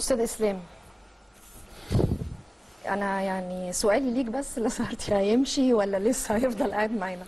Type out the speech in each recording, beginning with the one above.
أستاذ إسلام أنا يعني سؤالي ليك بس لاسارتي هيمشي ولا لسه هيفضل قاعد معانا؟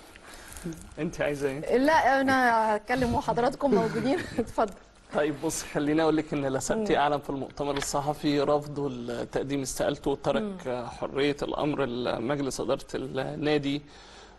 أنت عايزة إيه؟ لا أنا هتكلم وحضراتكم موجودين. اتفضل. طيب بص خليني أقول لك إن لاسارتي اعلن في المؤتمر الصحفي رفضه لتقديم استقالته وترك حرية الأمر لمجلس إدارة النادي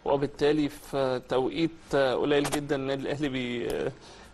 وبالتالي في توقيت قليل جدا النادي الأهلي بي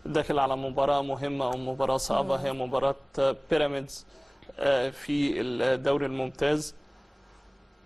داخل على مباراة مهمة أو مباراة صعبة. هي مباراة بيراميدز في الدوري الممتاز.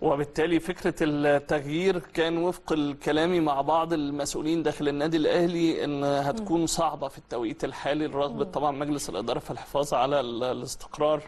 وبالتالي فكرة التغيير كان وفق الكلام مع بعض المسؤولين داخل النادي الأهلي أن هتكون صعبة في التوقيت الحالي لرغبة طبعا مجلس الإدارة في الحفاظ على ال- الاستقرار.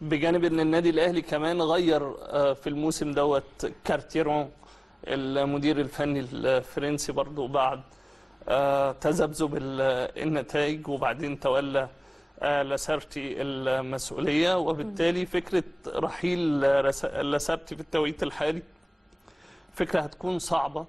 بجانب أن النادي الأهلي كمان غير آه، في الموسم دوت كارتيرون المدير الفني الفرنسي برضو بعد آه، تذبذب ال- النتائج وبعدين تولى آه، لاسارتي المسؤولية. وبالتالي فكرة رحيل لاسارتي في التوقيت الحالي فكرة هتكون صعبة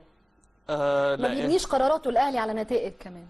آه، ما بيبنيش قراراته الأهلي على نتائج كمان.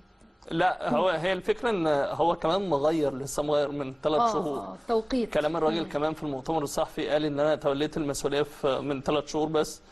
لا هو هي الفكرة إن هو كمان مغير لسه مغير من ثلاث شهور آه توقيت. كلام الراجل كمان في المؤتمر الصحفي قال إن أنا توليت المسؤولية في من ثلاث شهور بس. آه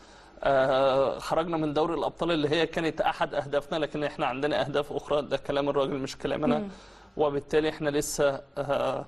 خرجنا من دوري الأبطال اللي هي كانت أحد أهدافنا لكن إحنا عندنا أهداف أخرى. ده كلام الراجل مش كلام أنا. وبالتالي إحنا لسه آه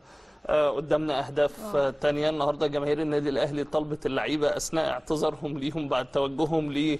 آه قدامنا أهداف آه. تانية. النهارده جماهير النادي الأهلي طلبت اللعيبة أثناء اعتذارهم ليهم بعد توجههم ل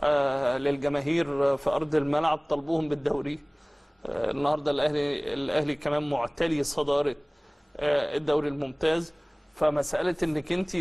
آه للجماهير في أرض الملعب طلبوهم بالدوري. آه النهارده الأهلي الأهلي كمان معتلي صدارة آه، الدوري الممتاز. فمسألة إنك أنت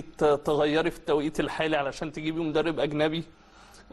تغيري في التوقيت الحالي علشان تجيبي مدرب أجنبي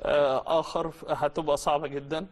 آه، آخر هتبقى صعبة جدا.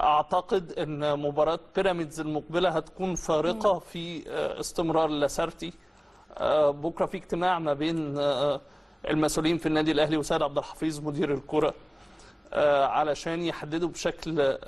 أعتقد إن مباراة بيراميدز المقبلة هتكون فارقة في آه، استمرار لاسارتي. آه، بكرة في اجتماع ما بين المسؤولين في النادي الأهلي وسيد عبد الحفيظ مدير الكرة آه، علشان يحددوا بشكل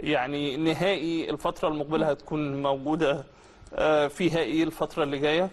يعني نهائي الفترة المقبلة هتكون موجودة آه، فيها إيه الفترة اللي جاية.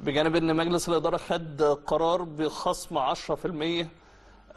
بجانب إن مجلس الإدارة خد قرار بخصم 10%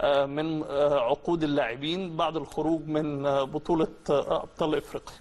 آه، من آه، عقود اللاعبين بعد الخروج من آه، بطولة آه، أبطال إفريقيا.